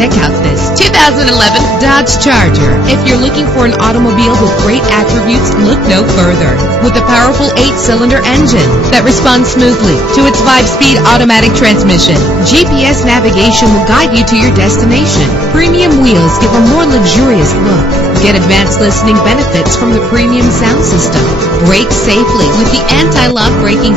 Check out this 2011 Dodge Charger. If you're looking for an automobile with great attributes, look no further. With a powerful eight-cylinder engine that responds smoothly to its five-speed automatic transmission, GPS navigation will guide you to your destination. Premium wheels give a more luxurious look. Get advanced listening benefits from the premium sound system. Brake safely with the anti-lock braking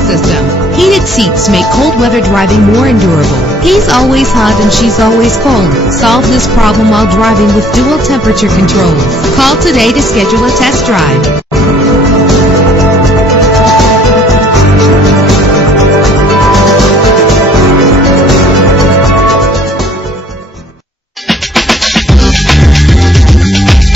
system. Heated seats make cold weather driving more endurable. He's always hot and she's always cold. Solve this problem while driving with dual temperature controls. Call today to schedule a test drive.